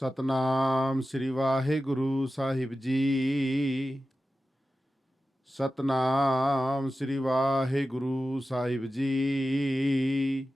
ਸਤਨਾਮ ਸ੍ਰੀ ਵਾਹਿਗੁਰੂ ਸਾਹਿਬ ਜੀ। ਸਤਨਾਮ ਸ੍ਰੀ ਵਾਹਿਗੁਰੂ ਸਾਹਿਬ ਜੀ।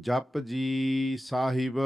ਜਪ ਜੀ ਸਾਹਿਬ।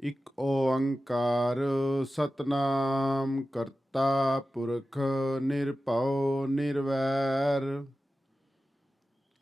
ਇਕ ਓੰਕਾਰ ਸਤਨਾਮ ਕਰਤਾ ਪੁਰਖ ਨਿਰਭਉ ਨਿਰਵੈਰ।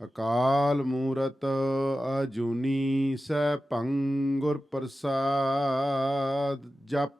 ਅਕਾਲ ਮੂਰਤ ਅਜੂਨੀ ਸੈਭੰ ਗੁਰ ਪ੍ਰਸਾਦ ਜਪ।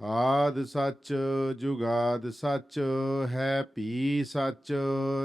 ਆਦ ਸੱਚ ਜੁਗਾਦ ਸੱਚ ਹੈ ਪੀ ਸੱਚ,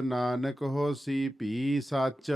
ਨਾਨਕ ਹੋਸੀ ਪੀ ਸੱਚ।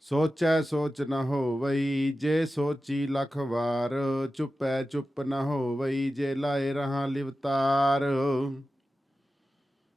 ਸੋਚੈ ਸੋਚ ਨ ਹੋਵਈ ਜੇ ਸੋਚੀ ਲਖ ਵਾਰ, ਚੁੱਪੈ ਚੁੱਪ ਨ ਹੋਵਈ ਜੇ ਲਾਏ ਰਹਾ ਲਿਵਤਾਰ।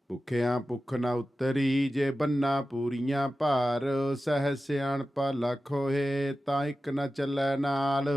ਭੁਖਿਆਂ ਭੁਖ ਨਾ ਉਤਰੀ ਜੇ ਬੰਨਾ ਪੂਰੀਆਂ ਭਾਰ, ਸਹਿ ਸਿਆਣਪਾ ਲਖ ਹੋਏ ਤਾਂ ਇੱਕ ਨਾ ਚੱਲੈ ਨਾਲ।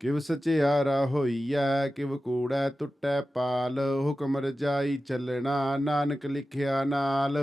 ਕਿਵ ਸਚਿਆਰਾ ਹੋਈਐ, ਕਿਵ ਕੂੜੈ ਟੁੱਟੈ ਪਾਲ, ਹੁਕਮ ਰਜਾਈ ਚੱਲਣਾ ਨਾਨਕ ਲਿਖਿਆ ਨਾਲ।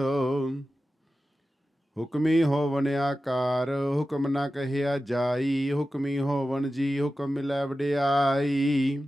ਹੁਕਮੀ ਹੋਵਨ ਆਕਾਰ, ਹੁਕਮ ਨਾ ਕਹਿਆ ਜਾਈ, ਹੁਕਮੀ ਹੋਵਣ ਜੀ ਹੁਕਮ ਮਿਲੈ ਵਡਿਆਈ।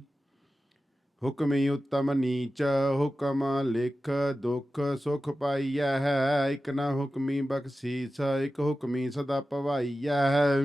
ਹੁਕਮੀ ਉਤਮ ਨੀਚ, ਹੁਕਮ ਲਿਖ ਦੁਖ ਸੁਖ ਪਾਈਐ ਹੈ ਇਕ ਨਾ ਹੁਕਮੀ ਬਖਸ਼ੀਸ, ਇਕ ਹੁਕਮੀ ਸਦਾ ਪਵਾਈਐ।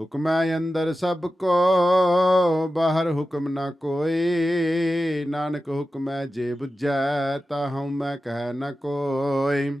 ਹੁਕਮੈ ਅੰਦਰ ਸਭ ਕੋ, ਬਾਹਰ ਹੁਕਮ ਨਾ ਕੋਈ, ਨਾਨਕ ਹੁਕਮੈ ਜੇ ਬੁਝੈ ਤਾ ਹਉ ਮੈਂ ਕਹਿ ਨਾ ਕੋਈ।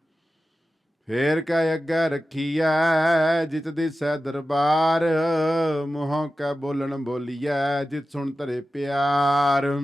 ਫੇਰ ਕੈ ਅੱਗੇ ਰੱਖੀਐ, ਜਿਤ ਦਿਸੈ ਦਰਬਾਰ, ਮੋਹ ਕੈ ਬੋਲਣ ਬੋਲੀਐ, ਜਿਤ ਸੁਣ ਧਰੇ ਪਿਆਰ।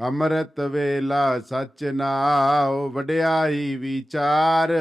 ਅੰਮ੍ਰਿਤ ਵੇਲਾ ਸਚ ਨਾਉ, ਵਡਿਆਈ ਵਿਚਾਰ।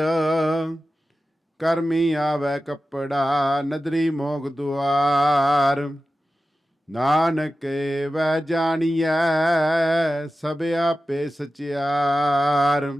ਕਰਮੀ ਆਵੈ ਕੱਪੜਾ, ਨਦਰੀ ਮੋਗ ਦੁਆਰ। ਨਾਨਕ ਵੈ ਜਾਣੀਐ ਸਭ ਆਪੇ ਸਚਿਆਰ।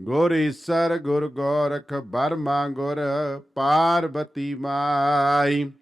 ਗੁਰ ਈਸਰ ਗੁਰ ਗੋਰਖ ਬਰਮਾ ਗੁਰ ਪਾਰਬਤੀ ਮਾਈ।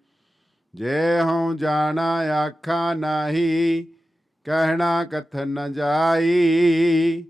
ਜੇ ਹਉ ਜਾਣਾ ਆਖਾ ਨਾਹੀ, ਕਹਿਣਾ ਕਥਨ ਨ ਜਾਈ।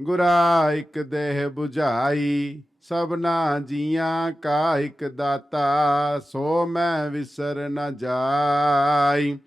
ਗੁਰਾ ਇਕ ਦੇਹ 부ਝਾਈ ਸਭਨਾ ਜੀਆਂ ਕਾ ਇਕ ਦਾਤਾ, ਸੋ ਮੈਂ ਵਿਸਰ ਨ ਜਾਈ।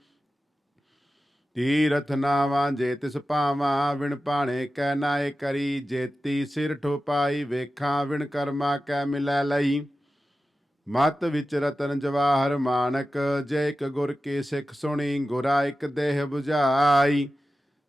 ਤੀਰਥ ਨਾਵਾਂ ਜੇ ਤਿਸ ਪਾਵਾਂ ਵਿਣ ਭਾਣੇ ਕੈ ਨਾਏ ਕਰੀ। ਜੇਤੀ ਸਿਰ ਠੋਪਾਈ, ਵੇਖਾਂ ਵਿਣ ਕਰਮਾ ਕੈ ਮਿਲੈ ਲਈ। ਮਤ ਵਿੱਚ ਰਤਨ ਜਵਾਹਰ ਮਾਨਕ, ਜੇ ਇਕ ਗੁਰ ਕੀ ਸਿੱਖ ਸੁਣੀ, ਗੁਰਾ ਇਕ ਦੇਹ 부ਝਾਈ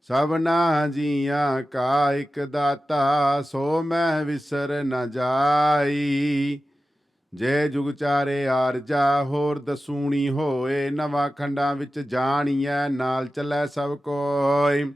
ਸਭਨਾ ਜੀਆਂ ਕਾ ਇਕ ਦਾਤਾ, ਸੋ ਮੈਂ ਵਿਸਰ ਨ ਜਾਈ। ਜੇ ਜੁਗ ਚਾਰੇ ਆਰਜਾ ਹੋਰ ਦਸੂਣੀ ਹੋਏ, ਨਵਾਂ ਖੰਡਾਂ ਵਿੱਚ ਜਾਣੀਐ, ਨਾਲ ਚੱਲੈ ਸਭ ਕੋਈ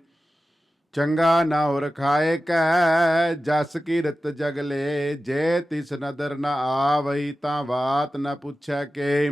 ਚੰਗਾ ਨਾ ਹੋਰ ਖਾਏ ਕੈ, ਜਸ ਕੀਰਤ ਜਗਲੇ ਜੇ ਤਿਸ ਨਦਰ ਨ ਆਵਈ, ਤਾਂ ਬਾਤ ਨਾ ਪੁੱਛੈ ਕੇ।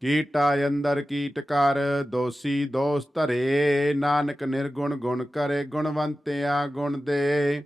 ਕੀਟਾ ਅੰਦਰ ਕੀਟ ਕਰ, ਦੋਸੀ ਦੋਸ ਧਰੇ, ਨਾਨਕ ਨਿਰਗੁਣ ਗੁਣ ਕਰੇ, ਗੁਣਵੰਤਿਆ ਗੁਣ ਦੇ।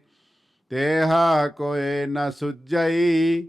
ਤੇਹਾ ਕੋਏ ਨਾ ਸੁਜਈ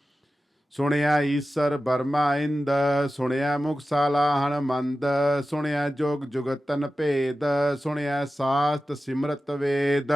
ਸੁਣਿਆ ਈਸਰ ਬਰਮਾ ਇੰਦ, ਸੁਣਿਆ ਮੁਕਸਾਲਾ ਹਨਮੰਦ, ਸੁਣਿਆ ਜੋਗ ਜੁਗਤਨ ਭੇਦ, ਸੁਣਿਆ ਸਾਸਤ ਸਿਮਰਤ ਵੇਦ।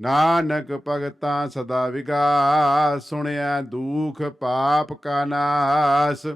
ਨਾਨਕ ਭਗਤਾਂ ਸਦਾ ਵਿਗਾਸ, ਸੁਣਿਆ ਦੁਖ ਪਾਪ ਕਾ ਨਾਸ।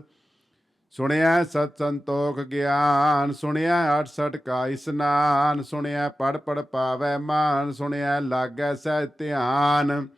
ਸੁਣਿਆ ਸਤ ਸੰਤੋਖ ਗਿਆਨ, ਸੁਣਿਆ 68 ਕਾ ਇਸਨਾਨ, ਸੁਣਿਆ ਪੜ ਪੜ ਪਾਵੈ ਮਾਨ, ਸੁਣਿਆ ਲਾਗੈ ਸਹਿ ਧਿਆਨ।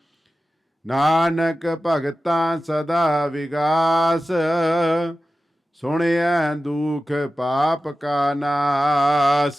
ਨਾਨਕ ਭਗਤਾਂ ਸਦਾ ਵਿਗਾਸ ਸੁਣਿਆ ਦੁਖ ਪਾਪ ਕਾ ਨਾਸ।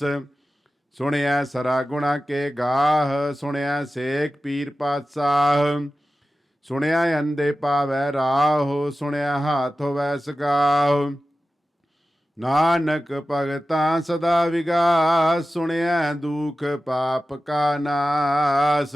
ਸੁਣਿਆ ਸਰਾ ਗੁਣਾ ਕੇ ਗਾਹ ਸੁਣਿਆ ਸੇਖ ਪੀਰ ਪਾਤਸ਼ਾਹ। ਸੁਣਿਆ ਅੰਦੇ ਪਾਵੈ ਰਾਹ ਸੁਣਿਆ ਹਾਥ ਹੋਵੈ ਸਗਾਹ। ਨਾਨਕ ਭਗਤਾਂ ਸਦਾ ਵਿਗਾਸ ਸੁਣਿਆ ਦੁਖ ਪਾਪ ਕਾ ਨਾਸ।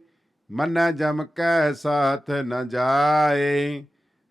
ਮਨੈ ਜਮ ਕੈ ਸਾਥ ਨ ਜਾਏ,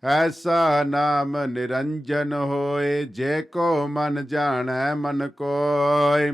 ਐਸਾ ਨਾਮ ਨਿਰੰਜਨ ਹੋਏ, ਜੇ ਕੋ ਮਨ ਜਾਣੈ ਮਨ ਕੋਇ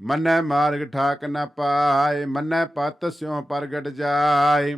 ਮਨੈ ਮਾਰਗ ਠਾਕ ਨ ਪਾਏ, ਮਨੈ ਪਤ ਸਿਉ ਪ੍ਰਗਟ ਜਾਏ।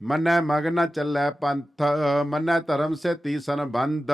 ਮਨੈ ਮਗ ਨ ਚੱਲੈ ਪੰਥ, ਮਨੈ ਧਰਮ ਸੇ ਤੀਸਨ ਬੰਦ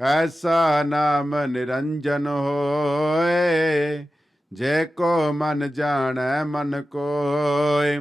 ਐਸਾ ਨਾਮ ਨਿਰੰਜਨ ਹੋਏ। ਜੇ ਕੋ ਮਨ ਜਾਣੈ, ਮਨ ਕੋਇ।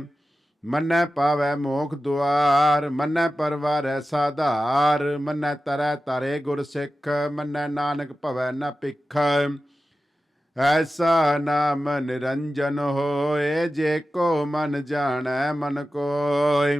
ਮੰਨੈ ਪਾਵੈ ਮੋਖ ਦੁਆਰ, ਮਨੈ ਪਰਵਾਰੈ ਸਾਧਾਰ। ਮੰਨੈ ਤਰੈ ਤਾਰੇ ਗੁਰ ਸਿੱਖ, ਮਨੈ ਨਾਨਕ ਭਵੈ ਨ ਭਿਖ। ਐਸਾ ਨਾਮ ਨਿਰੰਜਨ ਹੋਏ, ਜੇ ਕੋ ਮਨ ਜਾਣੈ, ਮਨ ਕੋਇ।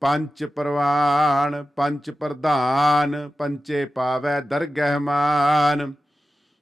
ਪੰਚ ਪ੍ਰਵਾਨ ਪੰਚ ਪ੍ਰਧਾਨ ਪੰਚੇ ਪਾਵੈ ਦਰਗਹਿ ਮਾਨ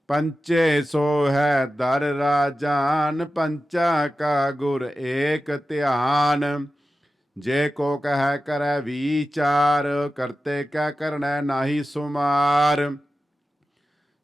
ਪੰਚੇ ਸੋ ਹੈ ਦਰ ਰਾਜਾਨ, ਪੰਚਾ ਕਾ ਗੁਰ ਏਕ ਧਿਆਨ। ਜੇ ਕੋ ਕਹੈ ਕਰੈ ਵਿਚਾਰ, ਕਰਤੇ ਕੈ ਕਰਣੈ ਨਾਹੀ ਸੁਮਾਰ।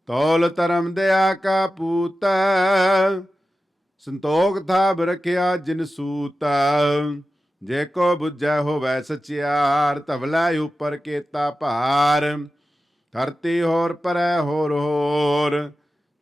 ਤੋਲ ਧਰਮ ਦਿਆ ਕਾ ਪੂਤ, ਸੰਤੋਖ ਥਾਬ ਰਖਿਆ ਜਿਨ ਸੂਤ। ਜੇ ਕੋ ਬੁੱਝੈ ਹੋਵੈ ਸਚਿਆਰ, ਧਵਲਾ ਉਪਰ ਕੇਤਾ ਭਾਰ। ਧਰਤੀ ਹੋਰ ਪਰੈ ਹੋਰ ਹੋਰ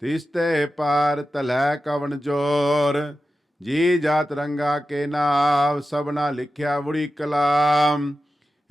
ਤਿਸਤੇ ਪਾਰ ਤਲੈ ਕਵਣ ਜੋਰ। ਜੀ ਜਾਤ ਰੰਗਾ ਕੇ ਨਾਮ ਸਭਨਾ ਲਿਖਿਆ ਬੁੜੀ ਕਲਾਮ।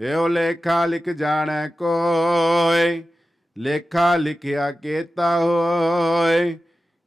ਏਉ ਲੇਖਾ ਲਿਖ ਜਾਣੈ ਕੋਏ ਲੇਖਾ ਲਿਖਿਆ ਕੇਤਾ ਹੋਏ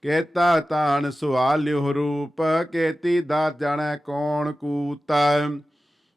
ਕੇਤਾ ਤਾਣ ਸੁਆਲਿਓ ਰੂਪ, ਕੇਤੀ ਦਾ ਜਾਣੈ ਕੌਣ ਕੂਤਾ।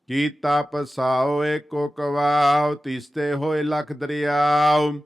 ਕੀਤਾ ਪਸਾਓ ਏਕੋ ਕਵਾਉ ਤਿਸਤੇ ਹੋਏ ਲਖ ਦਰਿਆਉ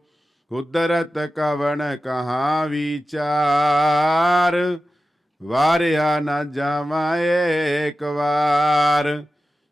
ਕੁਦਰਤ ਕਵਣ ਕਹਾ ਵਿਚਾਰ? ਵਾਰਿਆ ਨਾ ਜਾਵਾਂ ਏਕ ਵਾਰ,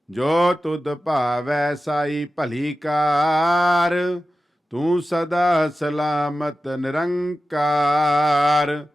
ਜੋ ਤੁਧ ਭਾਵੈ ਸਾਈ ਭਲੀ ਕਾਰ, ਤੂੰ ਸਦਾ ਸਲਾਮਤ ਨਿਰੰਕਾਰ।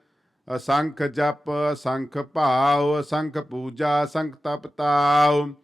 ਅਸੰਖ ਜਪ, ਅਸੰਖ ਭਾਉ, ਅਸੰਖ ਪੂਜਾ, ਅਸੰਖ ਤਪ ਤਾਉ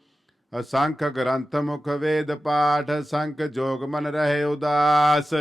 ਅਸੰਖ ਗ੍ਰੰਥ ਮੁਖ ਵੇਦ ਪਾਠ ਅਸੰਖ ਜੋਗ ਮਨ ਰਹੇ ਉਦਾਸ।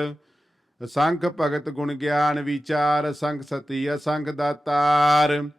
ਅਸੰਖ ਭਗਤ ਗੁਣ ਗਿਆਨ ਵਿਚਾਰ ਅਸੰਖ ਸਤੀ ਅਸੰਖ ਦਾਤਾਰ।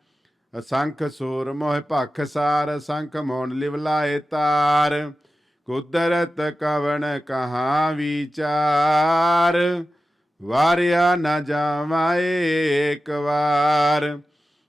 ਅਸੰਖ ਸੂਰ ਮੋਹ ਭਖ ਸਾਰ ਅਸੰਖ ਮੋਨ ਲਿਵ ਲਾਏ ਤਾਰ। ਕੁਦਰਤ ਕਵਣ ਕਹਾ ਵਿਚਾਰ? ਵਾਰਿਆ ਨਾ ਜਾਵਾਂ ਏਕ ਵਾਰ।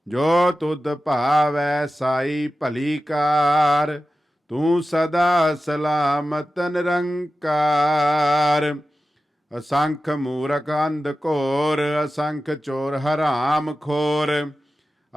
ਜੋ ਤੁਧ ਭਾਵੈ ਸਾਈ ਭਲੀ ਕਾਰ। ਤੂੰ ਸਦਾ ਸਲਾਮਤ ਨਿਰੰਕਾਰ ਅਸੰਖ ਮੂਰਖ ਅੰਧ ਘੋਰ, ਅਸੰਖ ਚੋਰ ਹਰਾਮ ਖੋਰ।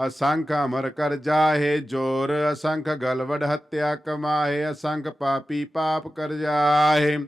ਅਸੰਖ ਅਮਰ ਕਰ ਜਾਹੇ ਜੋਰ, ਅਸੰਖ ਗਲਵੜ ਹੱਤਿਆ ਕਮਾਏ ਅਸੰਖ ਪਾਪੀ ਪਾਪ ਕਰ ਜਾਹੇ।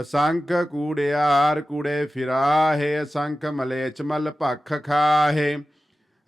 ਅਸੰਖ ਕੂੜਿਆਰ ਕੂੜੇ ਫਿਰਾਹੇ, ਅਸੰਖ ਮਲੇਚ ਮਲ ਭਖ ਖਾਹੇ।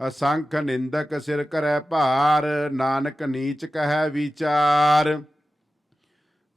ਅਸੰਖ ਨਿੰਦਕ ਸਿਰ ਕਰੈ ਭਾਰ, ਨਾਨਕ ਨੀਚ ਕਹੈ ਵਿਚਾਰ।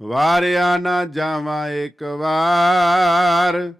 ਵਾਰਿਆ ਨਾ ਜਾਵਾਂ ਇੱਕ ਵਾਰ,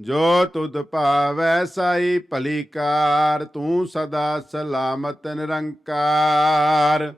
ਜੋ ਤੁਧ ਭਾਵੈ ਸਾਈ ਭਲੀ ਕਾਰ, ਤੂੰ ਸਦਾ ਸਲਾਮਤ ਨਿਰੰਕਾਰ।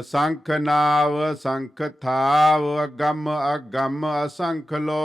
ਅਸੰਖ ਨਾਵ, ਅਸੰਖ ਥਾਵ, ਅਗੰਮ ਅਗੰਮ ਅਸੰਖ ਲੋ,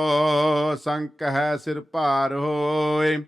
ਅਸੰਖ ਹੈ ਸਿਰ ਭਾਰ ਹੋਏ।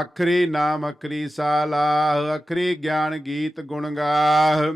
ਅਖਰੀ ਨਾਮ, ਅਖਰੀ ਸਾਲਾਹ, ਅਖਰੀ ਗਿਆਨ ਗੀਤ ਗੁਣ ਗਾਹ।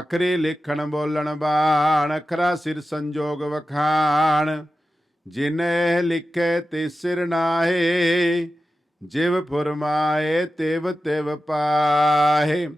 ਅਖਰੀ ਲਿਖਣ, ਬੋਲਣ, ਬਾਣ, ਅਖਰਾ ਸਿਰ ਸੰਜੋਗ ਵਖਾਣ। ਜਿਨੇ ਲਿਖੇ, ਤੇ ਸਿਰ ਨਾਹੇ, ਜਿਵ ਫੁਰਮਾਏ, ਤਿਵ ਤਿਵ ਪਾਹੇ।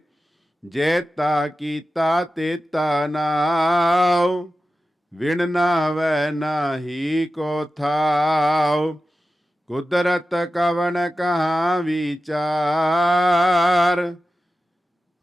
ਜੇਤਾ ਕੀਤਾ, ਤੇ ਤਾ ਨਾਉ। ਵਿਣ ਨਾ ਵੈ ਨਾਹੀ ਕੋ ਥਾਉ। ਕੁਦਰਤ ਕਵਨ ਕਹਾ ਵਿਚਾਰ?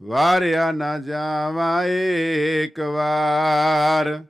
ਵਾਰਿਆ ਨਾ ਜਾਵਾ ਏਕ ਵਾਰ।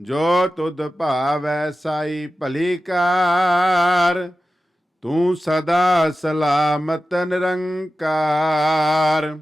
ਜੋ ਤੁਧ ਭਾਵੈ ਸਾਈ ਭਲੀ ਕਾਰ, ਤੂੰ ਸਦਾ ਸਲਾਮਤ ਨਿਰੰਕਾਰ।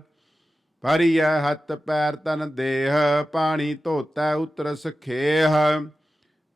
ਪਰਿਐ ਹੱਥ ਪੈਰ ਤਨ ਦੇਹ, ਪਾਣੀ ਧੋਤੈ ਉਤਰ ਸਖੇਹ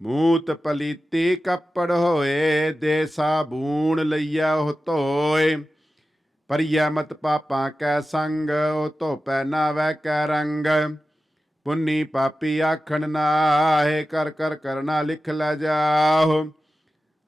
ਮੂਤ ਪਲੀਤੀ ਕੱਪੜ ਹੋਏ ਦੇ ਸਾਬੂਣ ਲਈਆ ਉਹ ਧੋਏ। ਪਰਿਐ ਮਤ ਪਾਪਾਂ ਕੈ ਸੰਗ, ਉਹ ਧੋਪੈ ਨਾਵੈ ਕੈ ਰੰਗ। ਪੁੰਨੀ ਪਾਪੀ ਆਖਣ ਨਾਹੇ, ਕਰ ਕਰ ਕਰਨਾ ਲਿਖ ਲੈ ਜਾਹੋ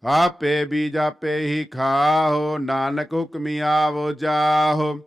ਆਪੇ ਬੀਜ ਆਪੇ ਹੀ ਖਾਹੋ ਨਾਨਕ ਹੁਕਮੀ ਆਵੋ ਜਾਹੋ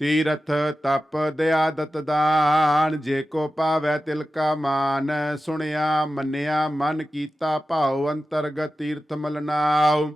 ਤੀਰਥ ਤਪ ਦਿਆਦਤ ਦਾਨ, ਜੇ ਕੋ ਪਾਵੈ ਤਿਲ ਕਾ ਮਾਨ, ਸੁਣਿਆ, ਮੰਨਿਆ, ਮਨ ਕੀਤਾ ਭਾਉ, ਅੰਤਰਗਤ ਤੀਰਥ ਮਲਨਾਉ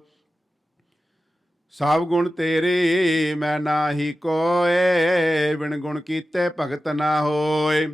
ਸਭ ਗੁਣ ਤੇਰੇ, ਮੈਂ ਨਾਹੀ ਕੋਏ, ਬਿਨ ਗੁਣ ਕੀਤੇ ਭਗਤ ਨਾ ਹੋਏ।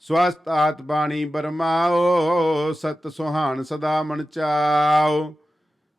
ਸਵਸਤ ਆਤ ਬਾਣੀ ਬਰਮਾਓ ਸਤ ਸੁਹਾਣ ਸਦਾ ਮਨ ਚਾਓ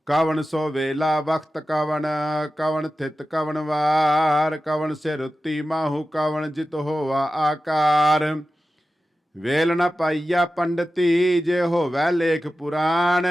ਕਵਣ ਸੋ ਵੇਲਾ ਵਕਤ ਕਵਣ ਕਵਣ ਥਿਤ ਕਵਣ ਵਾਰ, ਕਵਣ ਸੇ ਰੁੱਤੀ ਮਾਹੂ, ਕਵਣ ਜਿਤ ਹੋਵਾ ਆਕਾਰ। ਵੇਲ ਨ ਪਾਈਆ ਪੰਡਤੀ, ਜੇ ਹੋਵੇ ਲੇਖ ਪੁਰਾਣ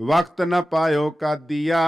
ਵਕਤ ਨ ਪਾਇਓ ਕਾਦੀਆ,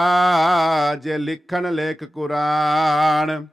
ਜੇ ਲਿਖਣ ਲੇਖ ਕੁਰਾਨ।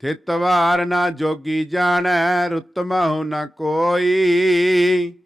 ਥਿਤ ਵਾਰ ਨਾ ਜੋਗੀ ਜਾਣੈ, ਰੁੱਤ ਮਹੁ ਨ ਕੋਈ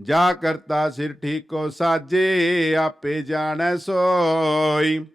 ਜਾ ਕਰਤਾ ਸਿਰ ਠੀਕੋ ਸਾਜੇ, ਆਪੇ ਜਾਣੈ ਸੋਈ।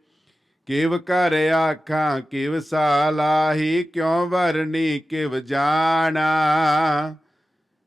ਕਿਵ ਕਰ ਆਖਾਂ, ਕਿਵ ਸਾਲਾਹੀ ਕਿਉ ਵਰਨੀ, ਕਿਵ ਜਾਣਾ।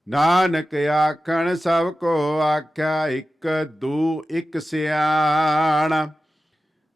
ਨਾਨਕ ਆਖਣ, ਸਭ ਕੋ ਆਖਿਆ, ਇੱਕ ਦੂ, ਇੱਕ ਸਿਆਣਾ।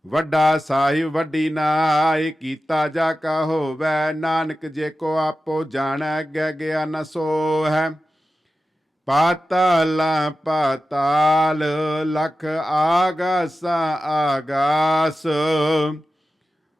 ਵੱਡਾ ਸਾਹਿਬ, ਵੱਡੀ ਨਾਇ, ਕੀਤਾ ਜਾ ਕਾ ਹੋਵੈ, ਨਾਨਕ ਜੇ ਕੋ ਆਪੋ ਜਾਣੈ ਅੱਗੇ ਗਿਆ ਨ ਸੋ ਹੈ ਪਾਤਾਲਾ ਪਾਤਾਲ, ਲਖ ਆਗਾਸਾ ਆਗਾਸ।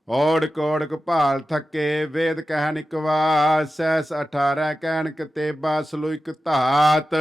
ਔੜ ਕੋੜਕ ਭਾਲ ਥੱਕੇ, ਵੇਦ ਕਹਿਣ ਇਕ ਵਾਸ, ਸੈਸ 18 ਕਹਿਣ ਕਿਤੇ ਬਾਸਲੋ ਇਕ ਧਾਤ।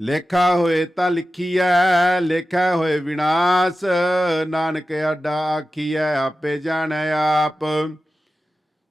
ਲੇਖਾ ਹੋਏ ਤਾਂ ਲਿਖੀਐ, ਲੇਖਾ ਹੋਏ ਵਿਨਾਸ਼, ਨਾਨਕ ਅੱਡਾ ਆਖੀਐ, ਆਪੇ ਜਾਣੈ ਆਪ।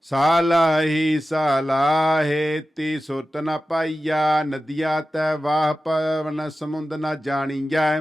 ਸਾਲਾਹੀ ਸਾਲਾਹੇ ਤੀ ਸੁਰਤ ਨ ਪਾਈਆ, ਨਦੀਆ ਤੈ ਵਾਹ ਪਵਨ, ਸਮੁੰਦ ਨ ਜਾਣੀਐ।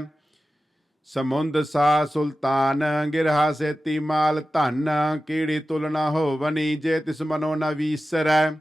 ਸਮੁੰਦ ਸਾ ਸੁਲਤਾਨ, ਗਿਰਹਾ ਸੇਤੀ ਮਾਲ ਧਨ, ਕੀੜੀ ਤੁਲਨਾ ਹੋਵਨੀ, ਜੇ ਤਿਸ ਮਨੋ ਨ ਵੀਸਰੈ।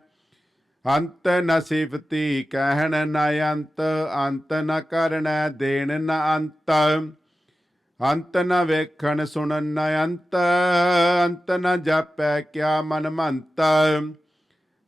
ਅੰਤ ਨ ਸਿਫਤੀ ਕਹਿਣ ਨ ਅੰਤ ਅੰਤ ਨ ਕਰਨੈ ਦੇਣ ਨ ਅੰਤ। ਅੰਤ ਨ ਵੇਖਣ ਸੁਣਨ ਨ ਅੰਤ ਅੰਤ ਨ ਜਾਪੈ ਕਿਆ ਮਨ ਮੰਤ।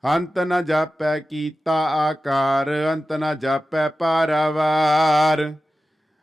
ਅੰਤ ਨ ਜਾਪੈ ਕੀਤਾ ਆਕਾਰ, ਅੰਤ ਨ ਜਾਪੈ ਪਾਰਾਵਾਰ।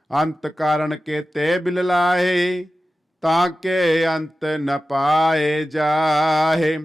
ਅੰਤ ਕਾਰਨ ਕੇ ਤੇ ਬਿਲ ਲਾਏ ਤਾਂ ਕੇ ਅੰਤ ਨ ਪਾਏ ਜਾਹੇ।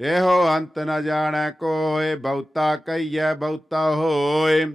ਇਹੋ ਅੰਤ ਨ ਜਾਣੈ ਕੋਏ, ਬਹੁਤਾ ਕਈਐ ਬਹੁਤਾ ਹੋਏ।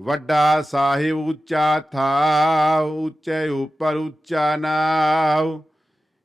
ਵੱਡਾ ਸਾਹਿਬ ਉੱਚਾ ਥਾ ਉੱਚੇ ਉਪਰ ਉੱਚਾ ਨਾਉ।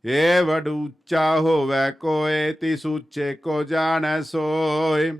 ਏ ਵਡ ਉੱਚਾ ਹੋਵੇ ਕੋਏ, ਤਿਸ ਉੱਚੇ ਕੋ ਜਾਣੈ ਸੋਏ।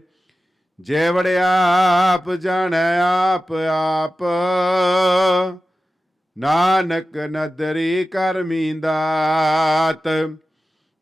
ਜੇ ਵੜਿਆ ਆਪ ਜਾਣੈ, ਆਪ ਆਪ। ਨਾਨਕ ਨਦਰੀ ਕਰਮੀ ਦਾਤ,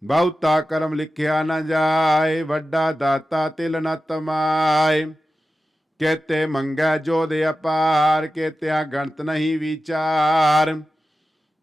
ਬਹੁਤਾ ਕਰਮ ਲਿਖਿਆ ਨਾ ਜਾਏ, ਵੱਡਾ ਦਾਤਾ ਤਿਲ ਨ ਤਮਾਏ ਕੇਤੇ ਮੰਗੈ ਜੋ ਦੇ ਅਪਾਰ ਕੇਤਿਆ ਗਣਤ ਨਹੀਂ ਵਿਚਾਰ।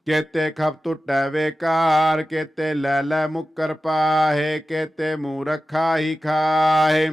ਕੇਤੇ ਖਪ ਟੁੱਟੈ ਵੇਕਾਰ ਕੇਤੇ ਲੈ ਲੈ ਮੁਕਰ ਪਾਹੇ ਕੇਤੇ ਮੂੰਹ ਰੱਖਾ ਹੀ ਖਾਹੇ।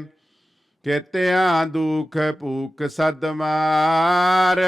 ਕੇਤਿਆਂ ਦੁਖ ਭੂਖ ਸਦ ਮਾਰ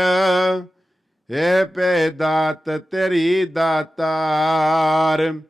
ਏ ਪੇ ਦਾਤ ਤੇਰੀ ਦਾਤਾਰ।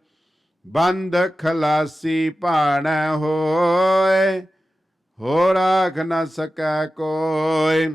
ਬੰਦ ਖਲਾਸੀ ਭਾਣੈ ਹੋਏ ਹੋ ਰਾਖ ਨਾ ਸਕੈ ਕੋਇ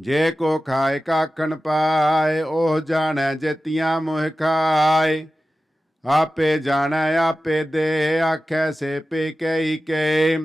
ਜੇ ਕੋ ਖਾਏ ਕਾਖਣ ਪਾਏ ਉਹ ਜਾਣੈ ਜੇਤੀਆਂ ਮੁਹ ਖਾਏ ਆਪੇ ਜਾਣੈ, ਆਪੇ ਦੇ, ਆਖੈ ਸੇ ਪੇ ਕਈ ਕੇ।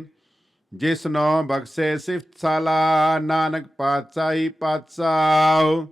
ਜਿਸਨੋ ਬਖਸ਼ੇ ਸਿਫਤ ਸਾਲਾ, ਨਾਨਕ ਪਾਤਸ਼ਾਹੀ ਪਾਤਸ਼ਾਹ।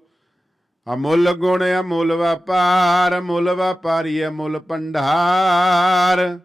ਅਮੁੱਲ ਗੁਣ ਅਮੁੱਲ ਵਪਾਰ, ਅਮੁੱਲ ਵਪਾਰੀ ਅਮੁੱਲ ਪੰਡਾਰ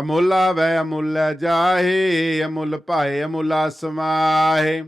ਅਮੁੱਲ ਵੈ ਅਮੁੱਲ ਜਾਹੇ, ਅਮੁੱਲ ਭਾਏ, ਅਮੁੱਲ ਸਮਾਹੇ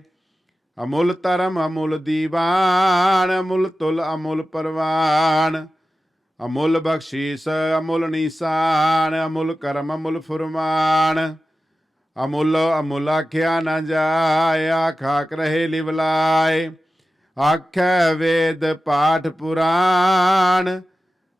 ਅਮੁੱਲ ਧਰਮ, ਅਮੁੱਲ ਦੀਵਾਨ, ਅਮੁੱਲ ਤੁਲ, ਅਮੁੱਲ ਪਰਵਾਨ। ਅਮੁੱਲ ਬਖਸ਼ੀਸ, ਅਮੁੱਲ ਨਿਸ਼ਾਨ, ਅਮੁੱਲ ਕਰਮ, ਅਮੁੱਲ ਫੁਰਮਾਨ। ਅਮੁੱਲ ਅਮੁੱਲ ਆਖਿਆ ਨਾ ਜਾਏ ਆਖਾਕ ਰਹੇ ਲਿਵਲਾਏ ਆਖੈ ਵੇਦ ਪਾਠ ਪੁਰਾਣ,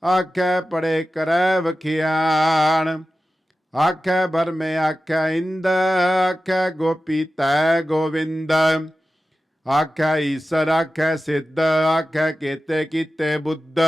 ਆਖੈ ਪੜੇ ਕਰੈ ਵਖਿਆਣ। ਆਖੈ ਬਰਮੇ ਆਖੈ ਇੰਦ, ਆਖੈ ਗੋਪੀ ਤੈ ਗੋਵਿੰਦ। ਆਖੈ ਈਸਰ, ਆਖੈ ਸਿੱਧ, ਆਖੈ ਕੀਤੇ ਕੀਤੇ ਬੁੱਧ।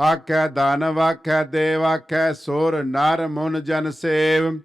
ਆਖੈ ਦਾਨਵ, ਆਖੈ ਦੇਵ, ਆਖੈ ਸੋਰ, ਨਰ, ਮੁਨ, ਜਨ ਸੇਵ।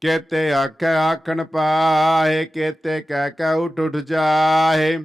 ਕੇਤੇ ਆਖੈ ਆਖਣ ਪਾਏ, ਕੇਤੇ ਕਹਿ ਕਹਿ ਉਠ ਉਠ ਜਾਏ।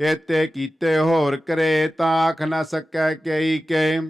ਏਤੇ ਕੀਤੇ ਹੋਰ ਕਰੇ ਤਾਂ ਆਖ ਨਾ ਸਕੈ ਕਈ ਕੇ।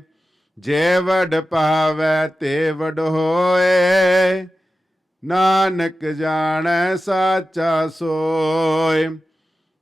ਜੇ ਵਡ ਪਾਵੈ ਤੇ ਵਡ ਹੋਏ, ਨਾਨਕ ਜਾਣੈ ਸਾਚਾ ਸੋਏ।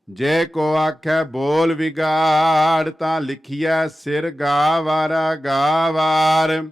ਜੇ ਕੋ ਆਖੈ ਬੋਲ ਵਿਗਾੜ, ਤਾਂ ਲਿਖਿਐ ਸਿਰ ਗਾਵਾਰਾ ਗਾਵਾਰ।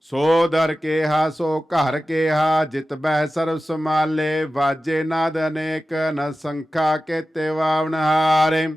ਸੋ ਦਰ ਕੇਹਾ, ਸੋ ਘਰ ਕੇਹਾ, ਜਿਤ ਬਹਿ ਸਰਬ ਸਮਾਲੇ ਵਾਜੇ ਨਾਦ ਅਨੇਕ, ਨ ਸੰਖਾ ਕੇਤੇ ਵਾਵਨ ਹਾਰੇ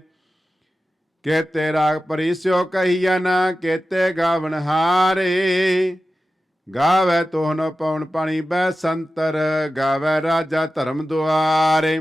ਕੇਤੇ ਰਾਗ ਪਰਿਸਿਓ ਕਹੀਨ ਕੇਤੇ ਗਾਵਨ ਹਾਰੇ। ਗਾਵੇ ਤੋਹਨ ਪਵਨ ਪਾਣੀ ਬੈ ਸੰਤਰ, ਗਾਵੇ ਰਾਜਾ ਧਰਮ ਦੁਆਰੇ।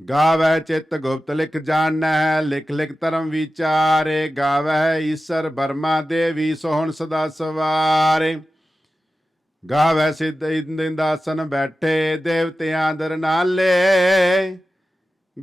ਗਾਵੇ ਚਿਤ ਗੁਪਤ ਲਿਖ ਜਾਣੈ, ਲਿਖ ਲਿਖ ਧਰਮ ਵਿਚਾਰੇ। ਗਾਵੇ ਈਸ਼ਰ ਬਰਮਾ ਦੇਵੀ ਸੋਹਣ ਸਦਾ ਸਵਾਰੇ। ਗਾਵੇ ਸਿੱਧ ਇੰਦਾਸਨ ਬੈਠੇ, ਦੇਵਤਿਆਂ ਦਰ ਨਾਲੇ।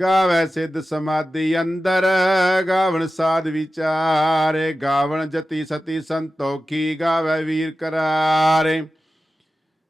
ਗਾਵੇ ਸਿੱਧ ਸਮਾਧੀ ਅੰਦਰ, ਗਾਵਣ ਸਾਧ ਵਿਚਾਰੇ, ਗਾਵਣ ਜਤੀ ਸਤੀ ਸੰਤੋਖੀ ਗਾਵੇ ਵੀਰ ਕਰਾਰੇ।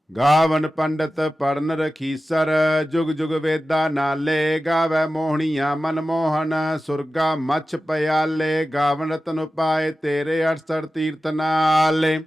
ਗਾਵਨ ਪੰਡਤ ਪੜਨ ਰਖੀਸਰ ਜੁਗ ਜੁਗ ਵੇਦਾ ਨਾਲੇ, ਗਾਵੇ ਮੋਹਣੀਆਂ ਮਨ ਮੋਹਨ ਸੁਰਗਾ ਮਛ ਪਿਆਲੇ ਗਾਵਨ ਰਤਨ ਪਾਏ ਤੇਰੇ 68 ਤੀਰਤ ਨਾਲੇ।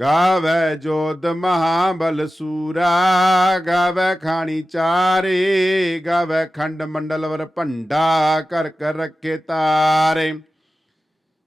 ਗਾਵੇ ਜੋਦ ਮਹਾਬਲ ਸੂਰਾ, ਗਾਵੇ ਖਾਣੀ ਚਾਰੇ, ਗਾਵੇ ਖੰਡ ਮੰਡਲ ਵਰ ਭੰਡਾ ਕਰ ਕਰ ਰੱਖੇ ਤਾਰੇ।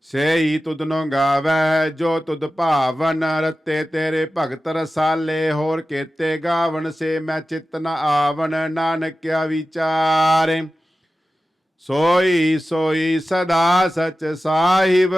ਸੇਈ ਤੁਧਨੋ ਗਾਵੈ ਜੋ ਤੁਦ ਭਾਵਨ, ਰਤੇ ਤੇਰੇ ਭਗਤ ਰਸਾਲੇ, ਹੋਰ ਕੇਤੇ ਗਾਵਨ ਸੇ ਮੈਂ ਚਿਤ ਨ ਆਵਨ ਨਾਨਕਿਆ ਵਿਚਾਰੇ। ਸੋਈ ਸੋਈ ਸਦਾ ਸਚ ਸਾਹਿਬ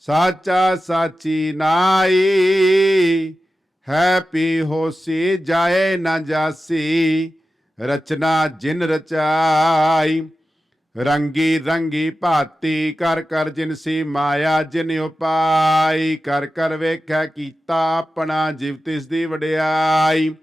ਸਾਚਾ ਸਾਚੀ ਨਾਈ ਹੈ ਪੀ ਹੋਸੀ ਜਾਏ ਨਾ ਜਾਸੀ, ਰਚਨਾ ਜਿਨ ਰਚਾਈ, ਰੰਗੀ ਰੰਗੀ ਭਾਤੀ, ਕਰ ਕਰ ਜਿਨਸੀ ਮਾਇਆ ਜਿਨ ਉਪਾਈ, ਕਰ ਕਰ ਵੇਖੈ ਕੀਤਾ ਆਪਣਾ ਜਿਵ ਤਿਸ ਦੀ ਵਡਿਆਈ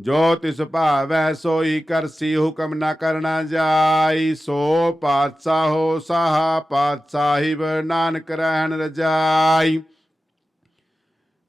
ਜੋ ਤਿਸ ਭਾਵੈ ਸੋਈ ਕਰਸੀ ਹੁਕਮ ਨਾ ਕਰਨਾ ਜਾਈ, ਸੋ ਪਾਤਸ਼ਾਹੋ ਸਾਹਾ, ਪਾਤਸ਼ਾਹਿਬ ਨਾਨਕ ਰਹਿਣ ਰਜਾਈ।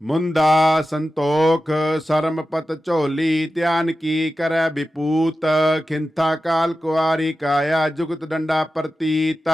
ਮੁੰਦਾ ਸੰਤੋਖ, ਸਰਮਪਤ ਝੋਲੀ, ਧਿਆਨ ਕੀ ਕਰੈ ਵਿਪੂਤ, ਖਿੰਥਾ ਕਾਲ ਕੁਆਰੀ ਕਾਇਆ, ਜੁਗਤ ਡੰਡਾ ਪ੍ਰਤੀਤ।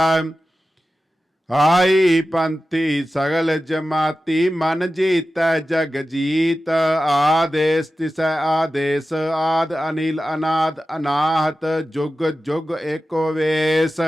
ਹਾਈ ਪੰਥੀ ਸਗਲ ਜਮਾਤੀ, ਮਨ ਜੀਤੈ ਜਗ ਜੀਤ, ਆਦੇਸ ਤਿਸੈ ਆਦੇਸ, ਆਦ ਅਨਿਲ ਅਨਾਦ ਅਨਾਹਤ, ਜੁਗ ਜੁਗ ਏਕੋ ਵੇਸ।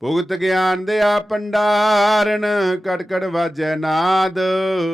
ਭੁਗਤ ਗਿਆਨ ਦੇ ਆ ਪੰਡਾਰਨ, ਕਟਕਟ ਵਾਜੈ ਨਾਦ,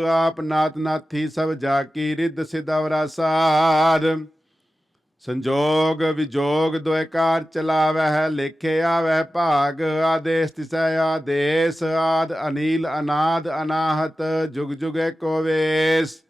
ਆਪ ਨਾਤ ਨਾਥੀ ਸਭ ਜਾ ਕੀ ਰਿੱਧ ਸਿਦਵਰਾ ਸਾਧ। ਸੰਜੋਗ ਵਿਜੋਗ ਦੋਇ ਕਾਰ ਚਲਾਵੈ ਹੈ ਲਿਖੇ ਆਵੈ ਭਾਗ, ਆਦੇਸ ਤਿਸੈ ਆਦੇਸ, ਆਦ ਅਨੀਲ ਅਨਾਦ ਅਨਾਹਤ, ਜੁਗ ਜੁਗ ਏਕੋ ਵੇਸ।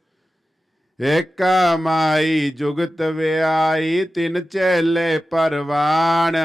ਏਕਾ ਮਾਈ ਜੁਗਤ ਵਿਆਈ, ਤਿਨ ਚੇਲੇ ਪਰਵਾਨ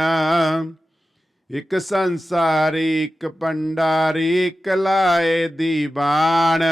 ਇਕ ਸੰਸਾਰੀ, ਇਕ ਪੰਡਾਰੀ, ਇਕ ਲਾਏ ਦੀਵਾਨ।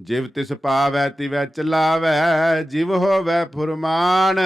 ਜਿਵ ਤਿਸ ਪਾਵੈ ਤਿਵੈ ਚਲਾਵੈ, ਜਿਵ ਹੋਵੈ ਫੁਰਮਾਨ।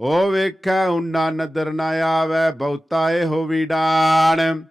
ਓ ਵੇਖੈ ਉਨਾ ਨਦਰ ਨ ਆਵੈ, ਬਹੁਤਾ ਇਹੋ ਵਿਡਾਨ।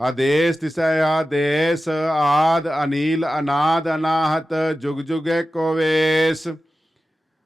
ਆਦੇਸ ਤਿਸੈ ਆਦੇਸ, ਆਦ ਅਨੀਲ ਅਨਾਦ ਅਨਾਹਤ, ਜੁਗ ਜੁਗੇ ਕੋ ਵੇਸ।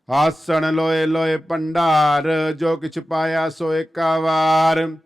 ਆਸਣ ਲੋਏ ਲੋਏ ਪੰਡਾਰ ਜੋ ਕਿਛ ਪਾਇਆ ਸੋ ਏਕਾ ਵਾਰ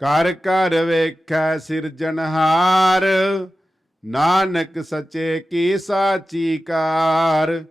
ਕਰ ਕਰ ਵੇਖੈ ਸਿਰਜਨਹਾਰ ਨਾਨਕ ਸਚੇ ਕੀ ਸਾਚੀ ਕਾਰ?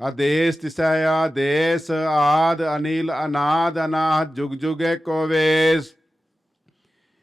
ਆਦੇਸ ਤਿਸੈ, ਆਦੇਸ ਆਦ ਅਨੀਲ ਅਨਾਦ ਅਨਾਹਤ ਜੁਗ ਜੁਗੇ ਕੋ ਵੇਸ।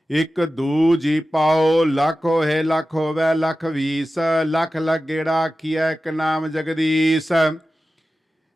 ਇਕ ਦੂਜੀ ਪਾਓ ਲੱਖ ਹੋਏ, ਲੱਖ ਹੋਵੇ, ਲੱਖ ਵੀਸ, ਲੱਖ ਲੱਗੇੜਾ ਆਖੀਐ, ਇੱਕ ਨਾਮ ਜਗਦੀਸ਼।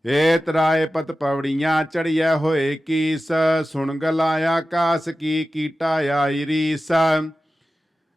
ਏ ਤਰਾਏ ਪਤ ਪਵੜੀਆਂ ਚੜੀਐ, ਹੋਏ ਕੀਸ, ਸੁਣ ਗਲਾ ਕਾਸ ਕੀ ਕੀਟਾ ਆਈ ਰੀਸ।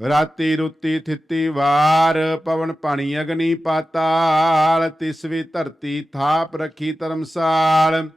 ਰਾਤੀ ਰੁੱਤੀ ਥਿੱਤੀ ਵਾਰ, ਪਵਨ ਪਾਣੀ ਅਗਨੀ ਪਾਤਾਲ, ਤਿਸ ਵੀ ਧਰਤੀ ਥਾਪ ਰੱਖੀ ਧਰਮਸਾਲ।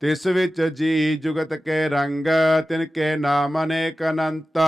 ਤਿਸ ਵਿੱਚ ਜੀ ਜੁਗਤ ਕੇ ਰੰਗ, ਤਿਨ ਕੇ ਨਾਮ ਅਨੇਕ ਅਨੰਤ।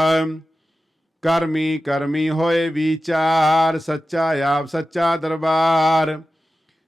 ਕਰਮੀ ਕਰਮੀ ਹੋਏ ਵਿਚਾਰ, ਸੱਚਾ ਆਪ ਸੱਚਾ ਦਰਬਾਰ।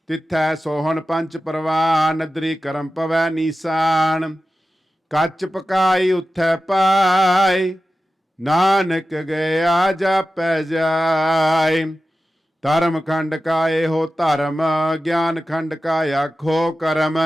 ਤਿਥੈ ਸੋਹਣ ਪੰਚ ਪਰਵਾਨ, ਨਦਰੀ ਕਰਮ ਪਵੈ ਨੀਸਾਨ। ਕੱਚ ਪਕਾਈ ਉਥੈ ਪਾਈ ਨਾਨਕ ਗਿਆ ਜਾਪੈ ਜਾਏ। ਧਰਮ ਖੰਡ ਕਾ ਇਹੋ ਧਰਮ, ਗਿਆਨ ਖੰਡ ਕਾ ਆਖੋ ਕਰਮ।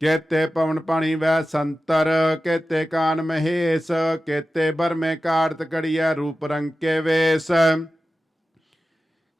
ਕੇਤੇ ਪਵਨ ਪਾਣੀ ਵੈ ਸੰਤਰ, ਕੇਤੇ ਕਾਨ ਮਹੇਸ਼, ਕੇਤੇ ਬਰਮੇ ਕਾੜਤ ਕੜੀਐ ਰੂਪ ਰੰਗ ਕੇ ਵੇਸ।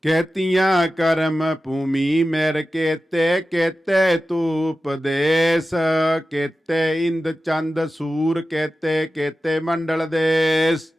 ਕੇਤੀਆਂ ਕਰਮ ਭੂਮੀ ਮੇਰ ਕੇਤੇ ਕੇਤੇ ਤੂਪ ਦੇਸ, ਕੇਤੇ ਇੰਦ ਚੰਦ ਸੂਰ, ਕੇਤੇ ਕੇਤੇ ਮੰਡਲ ਦੇਸ।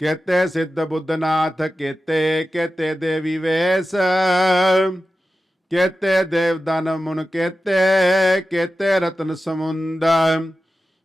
ਕੇਤੇ ਸਿੱਧ ਬੁੱਧਨਾਥ, ਕੇਤੇ ਕੇਤੇ ਦੇਵੀ ਵੇਸ। ਕੇਤੇ ਦੇਵਦਨ ਮੁਨ ਕੇਤੇ ਕੇਤੇ ਰਤਨ ਸਮੁੰਦ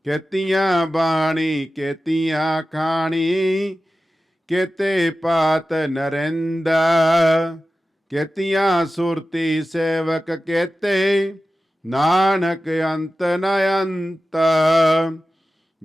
ਕੇਤੀਆਂ ਬਾਣੀ, ਕੇਤੀਆਂ ਖਾਣੀ ਕੇਤੇ ਪਾਤ ਨਰਿੰਦ ਕੇਤੀਆਂ ਸੁਰਤੀ ਸੇਵਕ ਕੇਤੇ ਨਾਨਕ ਅੰਤ ਨ ਅੰਤ।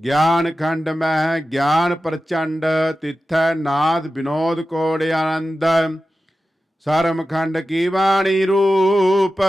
ਗਿਆਨ ਖੰਡ ਮਹਿ ਗਿਆਨ ਪ੍ਰਚੰਡ, ਤਿਥੈ ਨਾਦ ਵਿਨੋਦ ਕੋੜ ਆਨੰਦ। ਸਰਮ ਖੰਡ ਕੀ ਬਾਣੀ ਰੂਪ,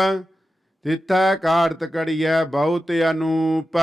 ਤਿਥੈ ਕਾੜਤ ਕੜੀਐ ਬਹੁਤ ਅਨੂਪ।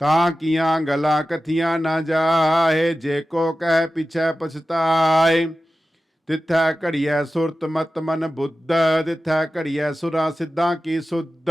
ਤਾਂ ਕੀਆਂ ਗਲਾਂ ਕਥੀਆਂ ਨਾ ਜਾਏ, ਜੇ ਕੋ ਕਹਿ ਪਿਛੈ ਪਛਤਾਏ। ਤਿਥੈ ਘੜੀਐ ਸੁਰਤ ਮਤ ਮਨ ਬੁੱਧ, ਤਿਥੈ ਘੜੀਐ ਸੁਰਾ ਸਿੱਧਾਂ ਕੀ ਸੁਧ।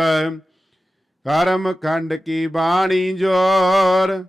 ਕਰਮ ਖੰਡ ਕੀ ਬਾਣੀ ਜੋਰ,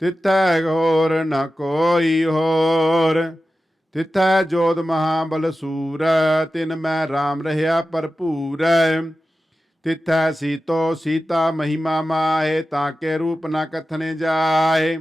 ਤਿਥੈ ਹੋਰ ਨ ਕੋਈ ਹੋਰ। ਤਿਥੈ ਜੋਤ ਮਹਾਬਲ ਸੂਰ, ਤਿਨ ਮੈਂ RAM ਰਹਾ ਭਰਪੂਰ। ਤਿਥੈ ਸੀਤੋ ਸੀਤਾ ਮਹਿਮਾ ਮਾਏ ਤਾਂ ਕੇ ਰੂਪ ਨਾ ਕਥਨੇ ਜਾਏ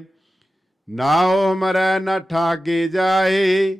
ਨਾ ਉਹ ਮਰੈ ਨਾ ਠਾਗੇ ਜਾਏ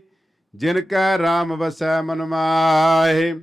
ਜਿਨ ਕੈ RAM ਵਸੈ ਮਨ ਮਾਏ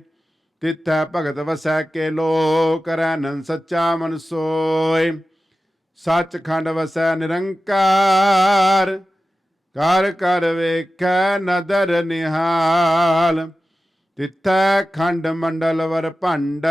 ਤਿਥੈ ਭਗਤ ਵਸੈ ਕੇ ਲੋ ਕਰੈ ਨਨ ਸੱਚਾ ਮਨ ਸੋਏ ਸੱਚਖੰਡ ਵਸੈ ਨਿਰੰਕਾਰ, ਕਰ ਕਰ ਵੇਖੈ ਨਦਰ ਨਿਹਾਲ। ਤਿਥੈ ਖੰਡ ਮੰਡਲ ਵਰ ਭੰਡ,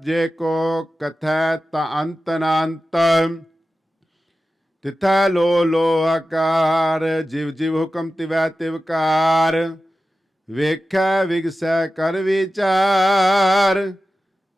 ਜੇ ਕੋ ਕਥੈ ਤਾ ਅੰਤ ਨਾੰਤ ਤਿਥੈ ਲੋ ਲੋ ਆਕਾਰ, ਜਿਵ ਜਿਵ ਹੁਕਮ ਤਿਵੈ ਤਿਵਕਾਰ ਵੇਖੈ ਵਿਗਸੈ ਕਰ ਵਿਚਾਰ,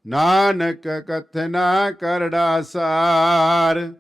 ਨਾਨਕ ਕਥਨਾ ਕਰੜਾ ਸਾਰ।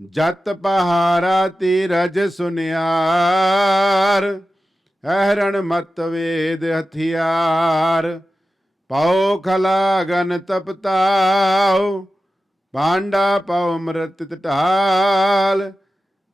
ਜਤ ਪਹਾਰਾ ਤੀਰਜ ਸੁਨਿਆਰ। ਅਹਰਣ ਮਤ ਵੇਦ ਹਥਿਆਰ ਪਾਉ ਖਲਾਗਨ ਤਪਤਾਉ ਪਾਂਡਾ ਪਾਉ ਮਰਤ ਢਾਲ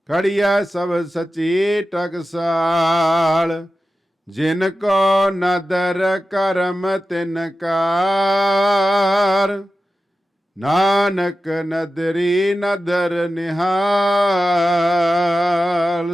ਖੜੀਆ ਸਭ ਸਚੀ ਟਕਸਾਲ। ਜਿਨ ਕੋ ਨਦਰ ਕਰਮ ਤਿਨ ਕਾਰ, ਨਾਨਕ ਨਦਰੀ ਨਦਰ ਨਿਹਾਲ।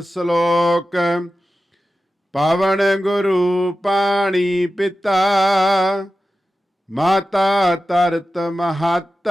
ਸ਼ਲੋਕ ਪਾਵਨ ਗੁਰੂ ਪਾਣੀ ਪਿਤਾ, ਮਾਤਾ ਤਰਤ ਮਹਤ।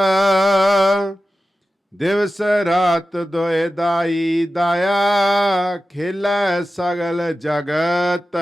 ਦਿਵਸ ਰਾਤ ਦੋਏ ਦਾਈ ਦਾਇਆ, ਖੇਲੈ ਸਗਲ ਜਗਤ।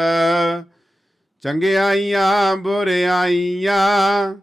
ਚੰਗਿਆਈਆਂ, ਬੁਰਿਆਈਆਂ,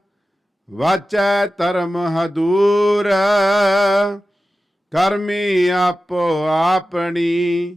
ਵਾਚੈ ਧਰਮ ਹਦੂਰ। ਕਰਮੀ ਆਪੋ ਆਪਣੀ